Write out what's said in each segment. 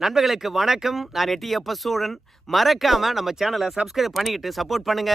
நண்பர்களுக்கு வணக்கம். நான் எட்டி எப்ப சூழன் மறக்காம நம்ம சேனலை சப்ஸ்கிரைப் பண்ணிக்கிட்டு சப்போர்ட் பண்ணுங்க.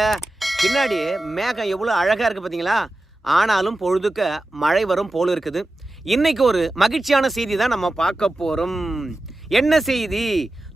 பின்னாடி மேகம் எவ்வளோ அழகா இருக்கு பார்த்தீங்களா ஆனாலும் பொழுதுக்க மழை வரும் போல இருக்குது. இன்னைக்கு ஒரு மகிழ்ச்சியான செய்தி தான் நம்ம பார்க்க போறோம். என்ன செய்தி?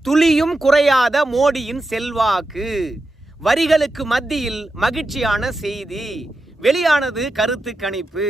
துளியும் குறையாத மோடியின் செல்வாக்கு. வரிகளுக்கு மத்தியில் மகிழ்ச்சியான செய்தி. வெளியானது கருத்து கணிப்பு.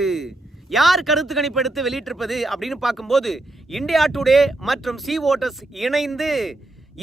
யார் கருத்து கணிப்பு எடுத்து வெளியிட்டிருப்பது அப்படின்னு பார்க்கும்போது இந்தியா டுடே மற்றும் சி ஓட்டர்ஸ் இணைந்து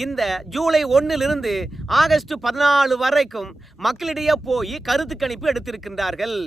இந்த ஜூலை ஒன்றிலிருந்து ஆகஸ்ட் பதினாலு வரைக்கும் மக்களிடையே போய் கருத்து கணிப்பு எடுத்திருக்கின்றார்கள்.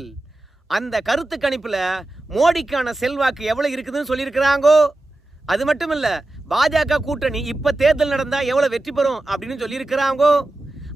அந்த கருத்து கணிப்பில் மோடிக்கான செல்வாக்கு எவ்வளோ இருக்குதுன்னு சொல்லியிருக்கிறாங்கோ? அது மட்டும் இல்லை பாஜக கூட்டணி இப்போ தேர்தல் நடந்தால் எவ்வளோ வெற்றி பெறும் அப்படின்னு சொல்லியிருக்கிறாங்கோ?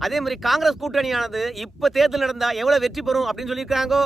அதே மாதிரி காங்கிரஸ் கூட்டணியானது இப்போ தேர்தல் நடந்தால் எவ்வளோ வெற்றி பெறும் அப்படின்னு சொல்லியிருக்காங்கோ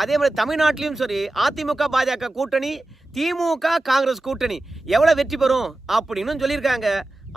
அதே மாதிரி தமிழ்நாட்டிலையும் சரி அதிமுக பாஜக கூட்டணி திமுக காங்கிரஸ் கூட்டணி எவ்வளோ வெற்றி பெறும் அப்படின்னு சொல்லியிருக்காங்க.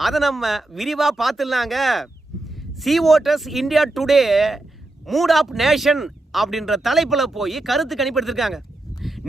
அதை நம்ம விரிவாக பார்த்துடலாங்க. C voters India today mood of nation அப்படின்ற தலைப்பில் போய் கருத்து கணிப்படுத்திருக்காங்க.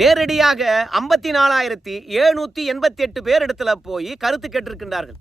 நேரடியாக ஐம்பத்தி நாலாயிரத்தி எழுநூற்றி எண்பத்தி எட்டு பேர் இடத்துல போய் கருத்து கேட்டிருக்கின்றார்கள்.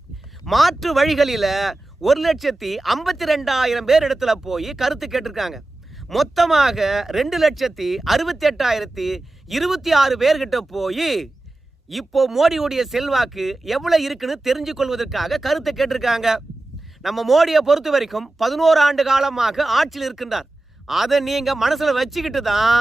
மாற்று வழிகளில் ஒரு லட்சத்தி ஐம்பத்தி ரெண்டாயிரம் பேர் இடத்துல போய் கருத்து கேட்டிருக்காங்க. மொத்தமாக ரெண்டு லட்சத்தி அறுபத்தி எட்டாயிரத்தி இருபத்தி ஆறு பேர்கிட்ட போய் இப்போ மோடியுடைய செல்வாக்கு எவ்வளோ இருக்குன்னு தெரிஞ்சு கொள்வதற்காக கருத்தை கேட்டிருக்காங்க. நம்ம மோடியை பொறுத்த வரைக்கும் பதினோரு ஆண்டு காலமாக ஆட்சியில் இருக்கின்றார். அதை நீங்கள் மனசில் வச்சுக்கிட்டு தான்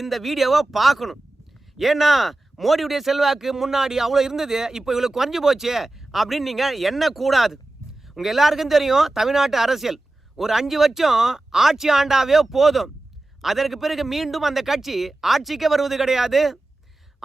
இந்த வீடியோவை பார்க்கணும். ஏன்னா மோடியுடைய செல்வாக்கு முன்னாடி அவ்வளோ இருந்தது இப்போ இவ்வளோ குறைஞ்சி போச்சு அப்படின்னு நீங்கள் எண்ணக்கூடாது. உங்கள் எல்லாருக்கும் தெரியும் தமிழ்நாட்டு அரசியல். ஒரு அஞ்சு வருஷம் ஆட்சி ஆண்டாவே போதும். அதற்கு பிறகு மீண்டும் அந்த கட்சி ஆட்சிக்கே வருவது கிடையாது.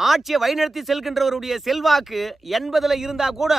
ஆட்சியை வழிநடத்தி செல்கின்றவருடைய செல்வாக்கு எண்பதில் இருந்தால் கூட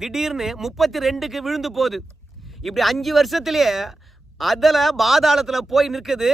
திடீர்னு முப்பத்தி ரெண்டுக்கு விழுந்து போகுது. இப்படி அஞ்சு வருஷத்திலேயே அதில் பாதாளத்தில் போய் நிற்குது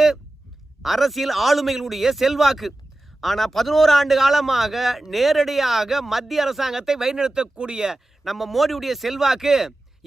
அரசியல் ஆளுமைகளுடைய செல்வாக்கு. ஆனால் பதினோரு ஆண்டு காலமாக நேரடியாக மத்திய அரசாங்கத்தை வழிநடத்தக்கூடிய நம்ம மோடியுடைய செல்வாக்கு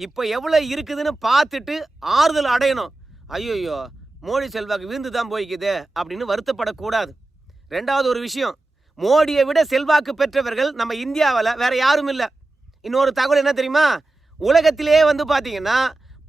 இப்போ எவ்வளோ இருக்குதுன்னு பார்த்துட்டு ஆறுதல் அடையணும். ஐயோயோ மோடி செல்வாக்கு விழுந்து தான் போய்க்குது அப்படின்னு வருத்தப்படக்கூடாது. ரெண்டாவது ஒரு விஷயம் மோடியை விட செல்வாக்கு பெற்றவர்கள் நம்ம இந்தியாவில் வேற யாரும் இல்லை. இன்னொரு தகவல் என்ன தெரியுமா? உலகத்திலே வந்து பார்த்தீங்கன்னா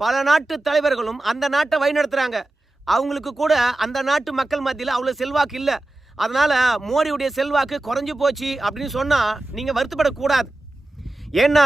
பல நாட்டு தலைவர்களும் அந்த நாட்டை வழிநடத்துகிறாங்க அவங்களுக்கு கூட அந்த நாட்டு மக்கள் மத்தியில் அவ்வளோ செல்வாக்கு இல்லை. அதனால் மோடியுடைய செல்வாக்கு குறைஞ்சி போச்சு அப்படின்னு சொன்னால் நீங்கள் வருத்தப்படக்கூடாது. ஏன்னா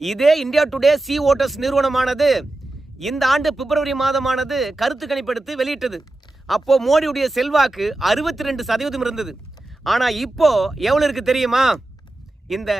இதே இந்தியா டுடே சி ஓட்டர்ஸ் நிறுவனமானது இந்த ஆண்டு பிப்ரவரி மாதமானது கருத்து கணிப்பெடுத்து வெளியிட்டது. அப்போ மோடியுடைய செல்வாக்கு அறுபத்தி ரெண்டு சதவீதம் இருந்தது. ஆனால் இப்போ எவ்வளோ இருக்கு தெரியுமா? இந்த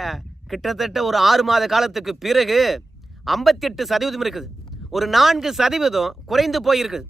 கிட்டத்தட்ட ஒரு ஆறு மாத காலத்துக்கு பிறகு ஐம்பத்தெட்டு சதவீதம் இருக்குது. ஒரு நான்கு சதவீதம் குறைந்து போயிருக்குது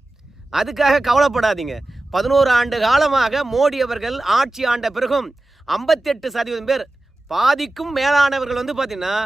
அதுக்காக கவலைப்படாதீங்க. பதினோரு ஆண்டு காலமாக மோடி அவர்கள் ஆட்சி ஆண்ட பிறகும் ஐம்பத்தெட்டு சதவீதம் பேர் பாதிக்கும் மேலானவர்கள் வந்து பார்த்தீங்கன்னா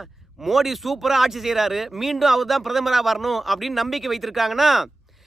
மோடி சூப்பராக ஆட்சி செய்கிறாரு மீண்டும் அவர் தான் பிரதமராக வரணும் அப்படின்னு நம்பிக்கை வைத்திருக்காங்கன்னா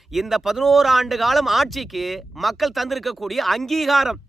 இந்த பதினோரு ஆண்டு காலம் ஆட்சிக்கு மக்கள் தந்திருக்கக்கூடிய அங்கீகாரம்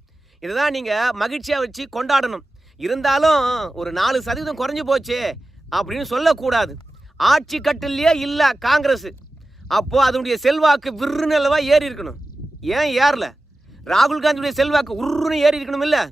இதுதான் நீங்கள் மகிழ்ச்சியாக வச்சு கொண்டாடணும். இருந்தாலும் ஒரு நாலு சதவீதம் குறைஞ்சி போச்சு அப்படின்னு சொல்லக்கூடாது. ஆட்சி கட்டிலேயே இல்லை காங்கிரஸ். அப்போது அதனுடைய செல்வாக்கு விருன்னு அல்லவா ஏறி இருக்கணும். ஏன் ஏறல? ராகுல் காந்தியுடைய செல்வாக்கு உருன்னு ஏறி இருக்கணும் இல்லை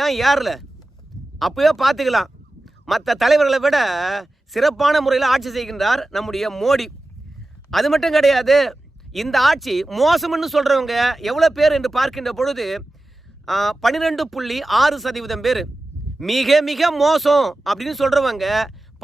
ஏன் ஏறல? அப்போயே பார்த்துக்கலாம். மற்ற தலைவர்களை விட சிறப்பான முறையில் ஆட்சி செய்கின்றார் நம்முடைய மோடி. அது மட்டும் கிடையாது இந்த ஆட்சி மோசம்னு சொல்கிறவங்க எவ்வளோ பேர் என்று பார்க்கின்ற பொழுது பன்னிரெண்டு புள்ளி ஆறு சதவீதம் பேர். மிக மிக மோசம் அப்படின்னு சொல்கிறவங்க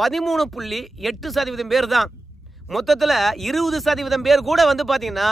பதிமூணு புள்ளி எட்டு சதவீதம் பேர் தான். மொத்தத்தில் இருபது சதவீதம் பேர் கூட வந்து பார்த்திங்கன்னா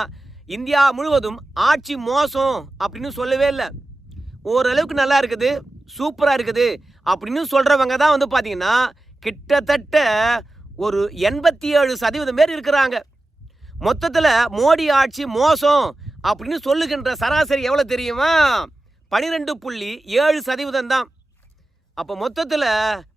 இந்தியா முழுவதும் ஆட்சி மோசம் அப்படின்னு சொல்லவே இல்லை. ஓரளவுக்கு நல்லா இருக்குது சூப்பராக இருக்குது. அப்படின்னு சொல்கிறவங்க தான் வந்து பார்த்தீங்கன்னா கிட்டத்தட்ட ஒரு எண்பத்தி ஏழு சதவீதம் பேர் இருக்கிறாங்க. மொத்தத்தில் மோடி ஆட்சி மோசம் அப்படின்னு சொல்லுகின்ற சராசரி எவ்வளோ தெரியுமா? பனிரெண்டு புள்ளி ஏழு சதவீதம் தான். அப்போ மொத்தத்தில்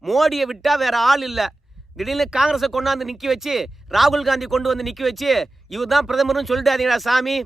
மோடியை விட்டால் வேற ஆள் இல்லை. திடீர்னு காங்கிரஸை கொண்டாந்து நிற்க வச்சு ராகுல் காந்தி கொண்டு வந்து நிற்க வச்சு இவர் தான் பிரதமர்னு சொல்லிட்டாதீங்களா சாமி.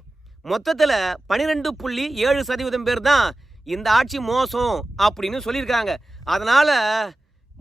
மொத்தத்தில் பன்னிரெண்டு புள்ளி ஏழு சதவீதம் பேர் தான் இந்த ஆட்சி மோசம் அப்படின்னு சொல்லியிருக்காங்க அதனால்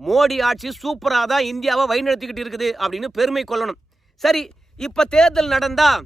மோடி ஆட்சி சூப்பராக தான் இந்தியாவை வழிநடத்திக்கிட்டு இருக்குது அப்படின்னு பெருமை கொள்ளணும். சரி இப்போ தேர்தல் நடந்தால்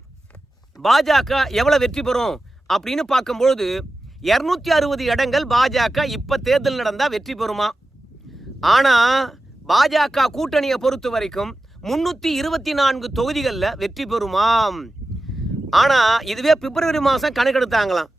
பாஜக எவ்வளோ வெற்றி பெறும் அப்படின்னு பார்க்கும்பொழுது இரநூத்தி அறுபது இடங்கள் பாஜக இப்போ தேர்தல் நடந்தால் வெற்றி பெறுமா? ஆனால் பாஜக கூட்டணியை பொறுத்த வரைக்கும் முந்நூற்றி இருபத்தி நான்கு தொகுதிகளில் வெற்றி பெறுமாம். ஆனால் இதுவே பிப்ரவரி மாதம் கணக்கெடுத்தாங்களாம்.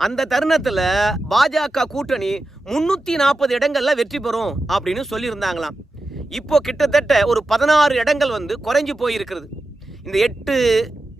அந்த தருணத்தில் பாஜக கூட்டணி முன்னூற்றி நாற்பது இடங்களில் வெற்றி பெறும் அப்படின்னு சொல்லியிருந்தாங்களாம். இப்போ கிட்டத்தட்ட ஒரு பதினாறு இடங்கள் வந்து குறைஞ்சி போயிருக்கிறது. இந்த எட்டு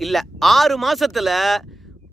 இல்லை ஆறு மாதத்தில்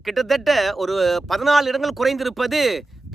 கிட்டத்தட்ட ஒரு பதினாலு இடங்கள் குறைந்திருப்பது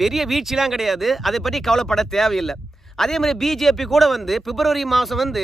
பெரிய வீழ்ச்சிலாம் கிடையாது. அதை பற்றி கவலைப்பட தேவையில்லை. அதே மாதிரி பிஜேபி கூட வந்து பிப்ரவரி மாதம் வந்து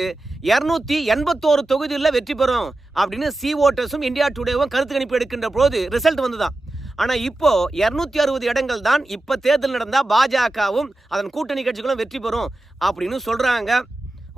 இரநூத்தி எண்பத்தோரு தொகுதியில் வெற்றி பெறும் அப்படின்னு சி ஓட்டர்ஸும் இந்தியா டுடேவும் கருத்து கணிப்பு எடுக்கின்ற போது ரிசல்ட் வந்து தான் ஆனால் இப்போ இரநூத்தி அறுபது இடங்கள் தான் இப்போ தேர்தல் நடந்தால் பாஜகவும் அதன் கூட்டணி கட்சிகளும் வெற்றி பெறும் அப்படின்னு சொல்கிறாங்க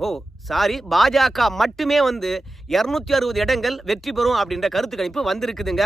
ஓ சாரி பாஜக மட்டுமே வந்து இரநூத்தி அறுபது இடங்கள் வெற்றி பெறும் அப்படின்ற கருத்து கணிப்பு வந்திருக்குதுங்க.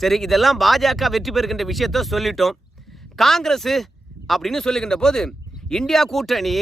சரி இதெல்லாம் பாஜக வெற்றி பெறுகின்ற விஷயத்த சொல்லிட்டோம். காங்கிரஸ் அப்படின்னு சொல்லுகின்ற போது இந்தியா கூட்டணி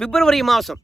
பிப்ரவரி மாதம்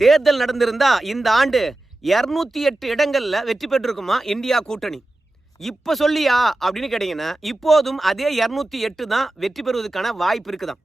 தேர்தல் நடந்திருந்தா இந்த ஆண்டு இரநூத்தி எட்டு இடங்களில் வெற்றி பெற்றிருக்குமா இந்தியா கூட்டணி? இப்போ சொல்லியா அப்படின்னு கேட்டிங்கன்னா இப்போதும் அதே இரநூத்தி எட்டு தான் வெற்றி பெறுவதற்கான வாய்ப்பு இருக்குதான்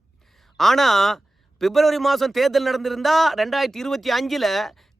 ஆனால் பிப்ரவரி மாதம் தேர்தல் நடந்திருந்தால் ரெண்டாயிரத்தி இருபத்தி அஞ்சில்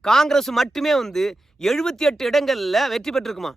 காங்கிரஸ் மட்டுமே வந்து எழுபத்தி எட்டு இடங்களில் வெற்றி பெற்றிருக்குமா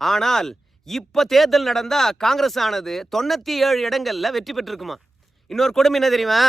ஆனால் இப்போ தேர்தல் நடந்தால் காங்கிரஸ் ஆனது தொண்ணூற்றி ஏழு இடங்களில் வெற்றி பெற்றிருக்குமா இன்னொரு கொடுமை என்ன தெரியுமா?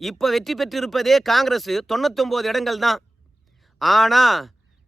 இப்போ வெற்றி பெற்றிருப்பதே காங்கிரஸ் தொண்ணூத்தொம்பது இடங்கள் தான் ஆனால்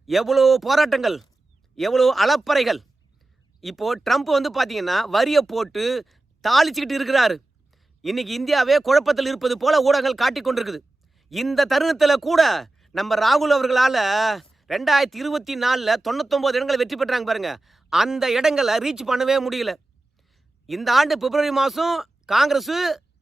எவ்வளோ போராட்டங்கள் எவ்வளோ அளப்பறைகள் இப்போது ட்ரம்ப் வந்து பார்த்தீங்கன்னா வரியை போட்டு தாளிச்சுக்கிட்டு இருக்கிறாரு. இன்னைக்கு இந்தியாவே குழப்பத்தில் இருப்பது போல ஊடகங்கள் காட்டிக்கொண்டிருக்குது இந்த தருணத்தில் கூட நம்ம ராகுல் அவர்களால் ரெண்டாயிரத்தி இருபத்தி நாலில் தொண்ணூத்தொம்பது இடங்களை வெற்றி பெற்றாங்க பாருங்க. அந்த இடங்களை ரீச் பண்ணவே முடியல. இந்த ஆண்டு பிப்ரவரி மாதம் காங்கிரஸ்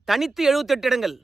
தனித்து எழுபத்தெட்டு இடங்கள்.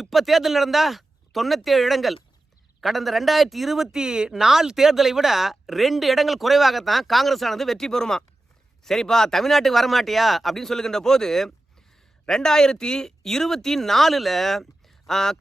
இப்போ தேர்தல் நடந்தால் தொண்ணூத்தேழு இடங்கள். கடந்த ரெண்டாயிரத்தி இருபத்தி நாலு தேர்தலை விட ரெண்டு இடங்கள் குறைவாகத்தான் காங்கிரஸ் ஆனது வெற்றி பெறுமா? சரிப்பா தமிழ்நாட்டுக்கு வரமாட்டியா? அப்படின்னு சொல்லுகின்ற போது ரெண்டாயிரத்தி இருபத்தி நாலில்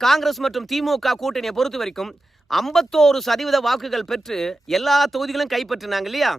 காங்கிரஸ் மற்றும் திமுக கூட்டணியை பொறுத்த வரைக்கும் ஐம்பத்தோரு சதவீத வாக்குகள் பெற்று எல்லா தொகுதிகளும் கைப்பற்றினாங்க இல்லையா?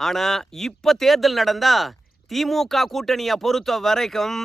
ஆனால் இப்போ தேர்தல் நடந்தால் திமுக கூட்டணியை பொறுத்த வரைக்கும்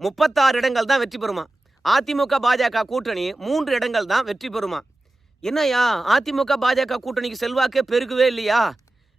முப்பத்தாறு இடங்கள் தான் வெற்றி பெறுமா? அதிமுக பாஜக கூட்டணி மூன்று இடங்கள் தான் வெற்றி பெறுமா? என்னய்யா அதிமுக பாஜக கூட்டணிக்கு செல்வாக்கே பெருகவே இல்லையா?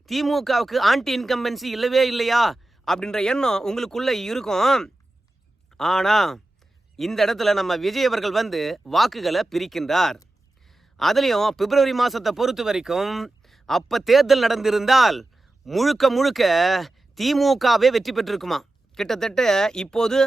திமுகவுக்கு ஆன்டி இன்கம்பன்சி இல்லவே இல்லையா? அப்படின்ற எண்ணம் உங்களுக்குள்ளே இருக்கும். ஆனால் இந்த இடத்துல நம்ம விஜய் அவர்கள் வந்து வாக்குகளை பிரிக்கின்றார். அதுலேயும் பிப்ரவரி மாதத்தை பொறுத்த வரைக்கும் அப்போ தேர்தல் நடந்திருந்தால் முழுக்க முழுக்க திமுகவே வெற்றி பெற்றிருக்குமா? கிட்டத்தட்ட இப்போது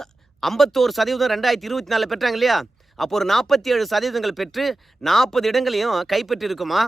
ஐம்பத்தோரு சதவீதம் ரெண்டாயிரத்தி இருபத்தி நாலில் பெற்றாங்க இல்லையா? அப்போ ஒரு நாற்பத்தி ஏழு சதவீதங்கள் பெற்று நாற்பது இடங்களையும் கைப்பற்றிருக்குமா?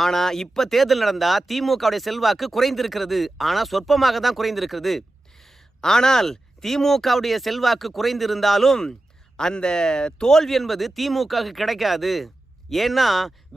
ஆனால் இப்போ தேர்தல் நடந்தால் திமுகவுடைய செல்வாக்கு குறைந்திருக்கிறது. ஆனால் சொற்பமாக தான் குறைந்திருக்கிறது. ஆனால் திமுகவுடைய செல்வாக்கு குறைந்திருந்தாலும் அந்த தோல்வி என்பது திமுகவுக்கு கிடைக்காது. ஏன்னா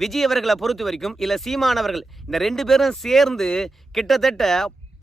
விஜய் அவர்களை பொறுத்த வரைக்கும் இல்லை சீமானவர்கள் இந்த ரெண்டு பேரும் சேர்ந்து கிட்டத்தட்ட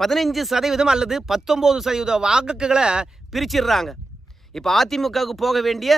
பதினஞ்சு சதவீதம் அல்லது பத்தொம்போது சதவீத வாக்குகளை பிரிச்சிடுறாங்க. இப்போ அதிமுகவுக்கு போக வேண்டிய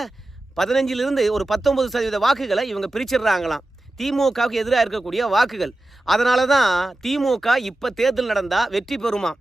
பதினஞ்சிலிருந்து ஒரு பத்தொம்பது சதவீத வாக்குகளை இவங்க பிரிச்சிடுறாங்களாம். திமுகவுக்கு எதிராக இருக்கக்கூடிய வாக்குகள். அதனால தான் திமுக இப்போ தேர்தல் நடந்தால் வெற்றி பெறுமா?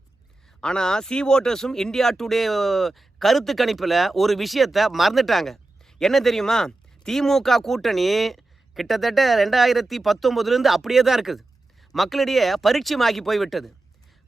ஆனால் சி ஓட்டர்ஸும் இந்தியா டுடே கருத்து கணிப்பில் ஒரு விஷயத்தை மறந்துட்டாங்க. என்ன தெரியுமா? திமுக கூட்டணி கிட்டத்தட்ட ரெண்டாயிரத்தி பத்தொம்போதுலேருந்து அப்படியே தான் இருக்குது. மக்களிடையே பரிட்சயமாகி போய்விட்டது.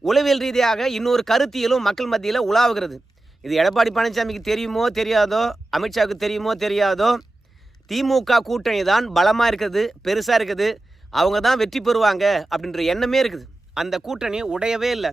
உளவியல் ரீதியாக இன்னொரு கருத்தியலும் மக்கள் மத்தியில் உலாவுகிறது. இது எடப்பாடி பழனிசாமிக்கு தெரியுமோ தெரியாதோ? அமித்ஷாவுக்கு தெரியுமோ தெரியாதோ? திமுக கூட்டணி தான் பலமாக இருக்குது பெருசாக இருக்குது. அவங்க தான் வெற்றி பெறுவாங்க அப்படின்ற எண்ணமே இருக்குது. அந்த கூட்டணி உடையவே இல்லை.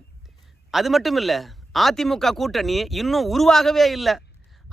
அது மட்டும் இல்லை அதிமுக கூட்டணி இன்னும் உருவாகவே இல்லை.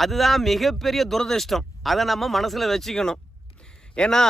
அதுதான் மிகப்பெரிய துரதிர்ஷ்டம். அதை நம்ம மனசில் வச்சுக்கணும். ஏன்னா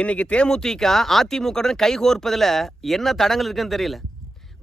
இன்னைக்கு தேமுதிக அதிமுகவுடன் கைகோர்ப்பதில் என்ன தடங்கள் இருக்குன்னு தெரியல.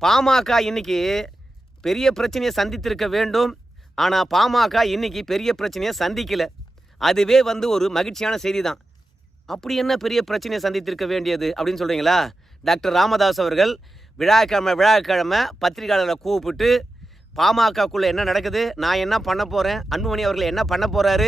பாமக இன்றைக்கி பெரிய பிரச்சனையை சந்தித்திருக்க வேண்டும். ஆனால் பாமக இன்றைக்கி பெரிய பிரச்சனையை சந்திக்கலை. அதுவே வந்து ஒரு மகிழ்ச்சியான செய்தி தான் அப்படி என்ன பெரிய பிரச்சனையை சந்தித்திருக்க வேண்டியது அப்படின்னு சொல்கிறீங்களா டாக்டர் ராமதாஸ் அவர்கள் விழாக்கிழமை விழாக்கிழமை பத்திரிகையாளர்களை கூப்பிட்டு பாமகக்குள்ளே என்ன நடக்குது? நான் என்ன பண்ண போகிறேன் அன்புமணி அவர்கள் என்ன பண்ண போகிறாரு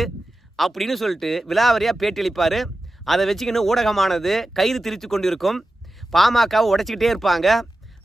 அப்படின்னு சொல்லிட்டு விலாவரியாக பேட்டியளிப்பார் அதை வச்சுக்கின்னு ஊடகமானது கயிறு திரித்து கொண்டிருக்கும். பாமகவை உடைச்சிக்கிட்டே இருப்பாங்க.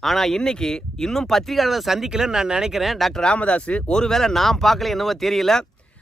ஆனால் இன்றைக்கி இன்னும் பத்திரிகையாளர் சந்திக்கலன்னு நான் நினைக்கிறேன். டாக்டர் ராமதாஸ் ஒருவேளை நான் பார்க்கல என்னவோ தெரியல.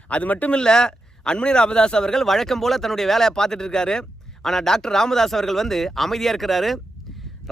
அது மட்டும் இல்லை அன்மணி ராமதாஸ் அவர்கள் வழக்கம் போல் தன்னுடைய வேலையை பார்த்துட்டு இருக்காரு. ஆனால் டாக்டர் ராமதாஸ் அவர்கள் வந்து அமைதியாக இருக்கிறாரு.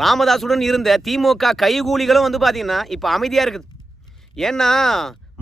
ராமதாஸுடன் இருந்த திமுக கைகூலிகளும் வந்து பார்த்திங்கன்னா இப்போ அமைதியாக இருக்குது. ஏன்னா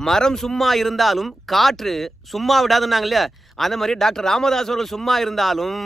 மரம் சும்மா இருந்தாலும் காற்று சும்மா விடாதுன்னாங்க இல்லையா? அந்த மாதிரி டாக்டர் ராமதாஸ் அவர்கள் சும்மா இருந்தாலும்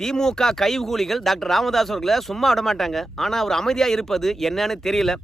திமுக கைகூலிகள் டாக்டர் ராமதாஸ் அவர்களை சும்மா விட மாட்டாங்க. ஆனால் அவர் அமைதியாக இருப்பது என்னன்னு தெரியல.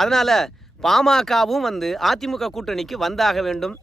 அதனால் பாமகவும் வந்து அதிமுக கூட்டணிக்கு வந்தாக வேண்டும்.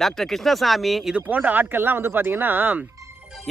டாக்டர் கிருஷ்ணசாமி இது போன்ற ஆட்கள்லாம் வந்து பார்த்தீங்கன்னா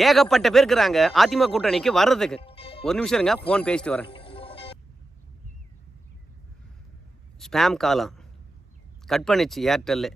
ஏகப்பட்ட பேர் இருக்கிறாங்க. அதிமுக கூட்டணிக்கு வர்றதுக்கு. ஒரு நிமிஷம் இருங்க ஃபோன் பேசிட்டு வரேன். ஸ்பேம் காலம் கட் பண்ணிச்சு ஏர்டெல்லு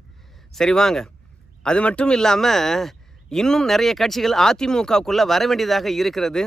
சரி வாங்க. அது மட்டும் இல்லாமல் இன்னும் நிறைய கட்சிகள் அதிமுகவுக்குள்ளே வர வேண்டியதாக இருக்கிறது.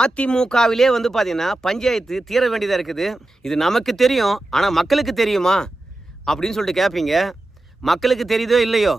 அதிமுகவிலே வந்து பார்த்தீங்கன்னா பஞ்சாயத்து தீர வேண்டியதாக இருக்குது. இது நமக்கு தெரியும் ஆனால் மக்களுக்கு தெரியுமா? அப்படின்னு சொல்லிட்டு கேட்பீங்க மக்களுக்கு தெரியுதோ இல்லையோ?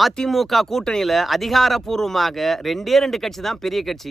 அதிமுக கூட்டணியில் அதிகாரப்பூர்வமாக ரெண்டே ரெண்டு கட்சி தான் பெரிய கட்சி.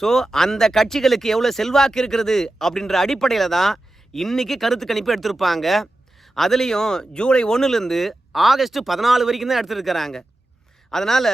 ஸோ அந்த கட்சிகளுக்கு எவ்வளோ செல்வாக்கு இருக்கிறது அப்படின்ற அடிப்படையில் தான் இன்றைக்கி கருத்து கணிப்பு எடுத்திருப்பாங்க. அதுலேயும் ஜூலை ஒன்றுலேருந்து ஆகஸ்ட் பதினாலு வரைக்கும் தான் எடுத்திருக்கிறாங்க. அதனால்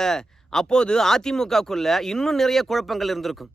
அப்போது அதிமுகக்குள்ளே இன்னும் நிறைய குழப்பங்கள் இருந்திருக்கும்.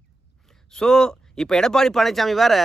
ஸோ இப்போ எடப்பாடி பழனிசாமி வேறு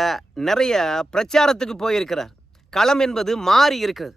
நிறைய பிரச்சாரத்துக்கு போயிருக்கிறார். களம் என்பது மாறி இருக்கிறது.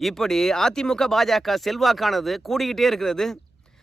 இப்படி அதிமுக பாஜக செல்வாக்கானது கூடிக்கிட்டே இருக்கிறது.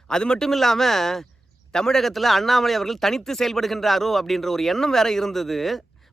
அது மட்டும் இல்லாமல் தமிழகத்தில் அண்ணாமலை அவர்கள் தனித்து செயல்படுகின்றாரோ அப்படின்ற ஒரு எண்ணம் வேற இருந்தது.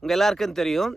உங்கள் எல்லாருக்கும் தெரியும்.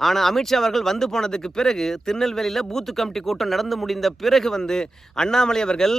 ஆனால் அமித்ஷா அவர்கள் வந்து போனதுக்கு பிறகு திருநெல்வேலியில் பூத்து கமிட்டி கூட்டம் நடந்து முடிந்த பிறகு வந்து அண்ணாமலை அவர்கள்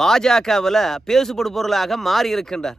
பாஜகவில் பேசுபடு பொருளாக மாறி இருக்கின்றார்.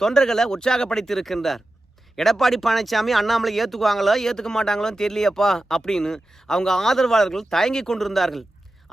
தொண்டர்களை உற்சாகப்படுத்தி இருக்கின்றார் எடப்பாடி பழனிசாமி அண்ணாமலை ஏற்றுக்குவாங்களோ ஏற்றுக்க மாட்டாங்களோன்னு தெரியலையப்பா அப்படின்னு அவங்க ஆதரவாளர்கள் தயங்கி கொண்டிருந்தார்கள்.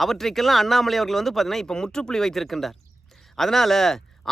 அவற்றைக்கெல்லாம் அண்ணாமலை அவர்கள் வந்து பார்த்தீங்கன்னா இப்போ முற்றுப்புள்ளி வைத்திருக்கின்றார். அதனால்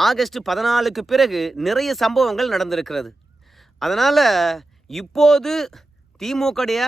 ஆகஸ்ட் பதினாலுக்கு பிறகு நிறைய சம்பவங்கள் நடந்திருக்கிறது. அதனால் இப்போது திமுகடைய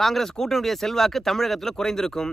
காங்கிரஸ் கூட்டணியுடைய செல்வாக்கு தமிழகத்தில் குறைந்திருக்கும்.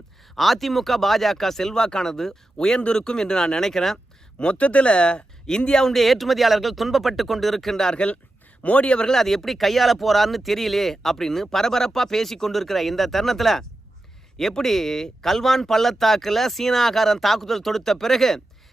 அதிமுக பாஜக செல்வாக்கானது உயர்ந்திருக்கும் என்று நான் நினைக்கிறேன். மொத்தத்தில் இந்தியாவுடைய ஏற்றுமதியாளர்கள் துன்பப்பட்டு கொண்டு இருக்கின்றார்கள் மோடி அவர்கள் அதை எப்படி கையாள போகிறாருன்னு தெரியலே அப்படின்னு பரபரப்பாக பேசி கொண்டிருக்கிற இந்த தருணத்தில் எப்படி கல்வான் பள்ளத்தாக்கில் சீனாக்காரன் தாக்குதல் தொடுத்த பிறகு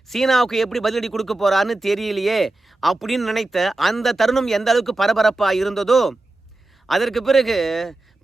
சீனாவுக்கு எப்படி பதிலடி கொடுக்க போகிறான்னு தெரியலையே அப்படின்னு நினைத்த அந்த தருணம் எந்த அளவுக்கு பரபரப்பாக இருந்ததோ அதற்கு பிறகு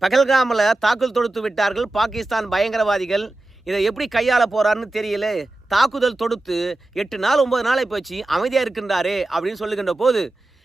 பகல்காமில் தாக்குதல் தொடுத்து விட்டார்கள். பாகிஸ்தான் பயங்கரவாதிகள் இதை எப்படி கையாள போகிறான்னு தெரியல. தாக்குதல் தொடுத்து எட்டு நாள் ஒம்பது நாளை போச்சு அமைதியாக இருக்கின்றாரே அப்படின்னு சொல்லுகின்ற போது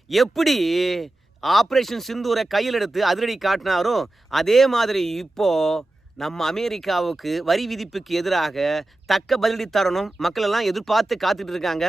எப்படி ஆப்ரேஷன் சிந்தூரை கையில் எடுத்து அதிரடி காட்டினாரோ அதே மாதிரி இப்போ நம்ம அமெரிக்காவுக்கு வரி விதிப்புக்கு எதிராக தக்க பதிலடி தரணும் மக்களெல்லாம் எதிர்பார்த்து காத்துட்டு இருக்காங்க.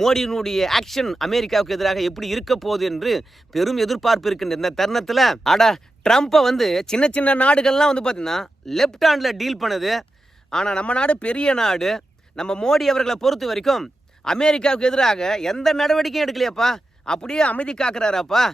மோடியினுடைய ஆக்ஷன் அமெரிக்காவுக்கு எதிராக எப்படி இருக்க போகுது என்று பெரும் எதிர்பார்ப்பு இருக்கின்ற இந்த தருணத்தில் அட ட்ரம்ப்பை வந்து சின்ன சின்ன நாடுகள்லாம் வந்து பார்த்திங்கன்னா லெஃப்ட் ஹேண்டில் டீல் பண்ணுது. ஆனால் நம்ம நாடு பெரிய நாடு. நம்ம மோடி அவர்களை பொறுத்த வரைக்கும் அமெரிக்காவுக்கு எதிராக எந்த நடவடிக்கையும் எடுக்கலையாப்பா. அப்படியே அமைதி காக்குறாராப்பா.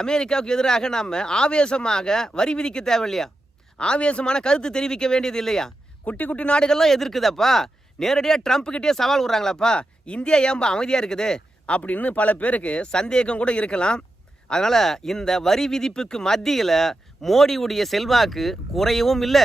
அமெரிக்காவுக்கு எதிராக நாம் ஆவேசமாக வரி விதிக்க தேவையில்லையா? ஆவேசமான கருத்து தெரிவிக்க வேண்டியது இல்லையா? குட்டி குட்டி நாடுகள்லாம் எதிர்க்குதப்பா. நேரடியாக ட்ரம்ப்கிட்டே சவால் விட்றாங்களாப்பா. இந்தியா ஏன்பா அமைதியாக இருக்குது? அப்படின்னு பல பேருக்கு சந்தேகம் கூட இருக்கலாம். அதனால் இந்த வரி விதிப்புக்கு மத்தியில் மோடியுடைய செல்வாக்கு குறையவும் இல்லை.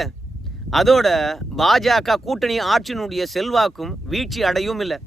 அதோட பாஜக கூட்டணி ஆட்சியினுடைய செல்வாக்கும் வீழ்ச்சி அடையவும் இல்லை.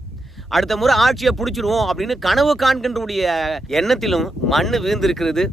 அடுத்த முறை ஆட்சியை பிடிச்சிருவோம் அப்படின்னு கனவு காண்கின்றவுடைய எண்ணத்திலும் மண்ணு வீழ்ந்திருக்கிறது.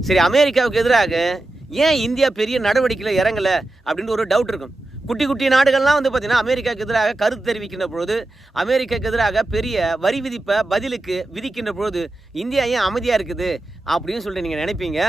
சரி அமெரிக்காவுக்கு எதிராக ஏன் இந்தியா பெரிய நடவடிக்கையில் இறங்கலை அப்படின்னு ஒரு டவுட் இருக்கும். குட்டி குட்டி நாடுகள்லாம் வந்து பார்த்திங்கன்னா அமெரிக்காவுக்கு எதிராக கருத்து தெரிவிக்கின்ற பொழுது அமெரிக்காவுக்கு எதிராக பெரிய வரி விதிப்பை பதிலுக்கு விதிக்கின்ற பொழுது இந்தியா ஏன் அமைதியாக இருக்குது அப்படின்னு சொல்லிட்டு நீங்கள் நினைப்பீங்க.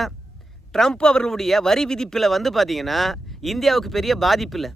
ட்ரம்ப் அவர்களுடைய வரி விதிப்பில் வந்து பார்த்தீங்கன்னா இந்தியாவுக்கு பெரிய பாதிப்பு இல்லை.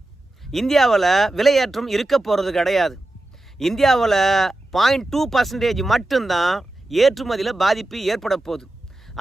இந்தியாவில் விலையேற்றம் இருக்க போகிறது கிடையாது. இந்தியாவில் பாயிண்ட் டூ பர்சன்டேஜ் மட்டும்தான் ஏற்றுமதியில் பாதிப்பு ஏற்பட போகுது.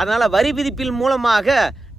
அதனால் வரி விதிப்பின் மூலமாக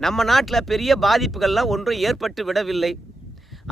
நம்ம நாட்டில் பெரிய பாதிப்புகள்லாம் ஒன்றும் ஏற்பட்டு விடவில்லை.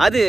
அது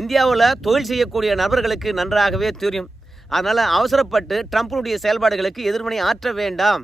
இந்தியாவில் தொழில் செய்யக்கூடிய நபர்களுக்கு நன்றாகவே தெரியும். அதனால் அவசரப்பட்டு ட்ரம்ப்பினுடைய செயல்பாடுகளுக்கு எதிர்வினை ஆற்ற வேண்டாம்.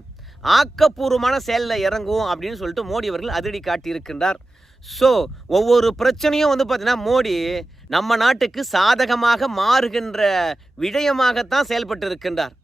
ஆக்கப்பூர்வமான செயலில் இறங்குவோம் அப்படின்னு சொல்லிட்டு மோடி அவர்கள் அதிரடி காட்டியிருக்கின்றார். ஸோ ஒவ்வொரு பிரச்சனையும் வந்து பார்த்தீங்கன்னா மோடி நம்ம நாட்டுக்கு சாதகமாக மாறுகின்ற விடயமாகத்தான் செயல்பட்டு இருக்கின்றார்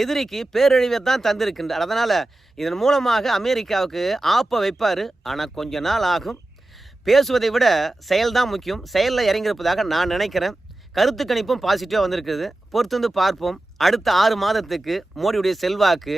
எதிரிக்கு பேரழிவை தான் தந்திருக்கின்றார். அதனால் இதன் மூலமாக அமெரிக்காவுக்கு ஆப்ப வைப்பார். ஆனால் கொஞ்ச நாள் ஆகும். பேசுவதை விட செயல் தான் முக்கியம். செயலில் இறங்கியிருப்பதாக நான் நினைக்கிறேன். கருத்து கணிப்பும் பாசிட்டிவாக வந்திருக்குது பொறுத்து வந்து பார்ப்போம். அடுத்த ஆறு மாதத்துக்கு மோடியுடைய செல்வாக்கு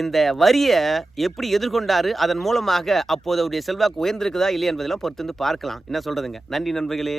இந்த வரியை எப்படி எதிர்கொண்டார் அதன் மூலமாக அப்போது அவருடைய செல்வாக்கு உயர்ந்திருக்குதா இல்லை என்பதெல்லாம் பொறுத்து வந்து பார்க்கலாம். என்ன சொல்கிறதுங்க நன்றி நண்பர்களே.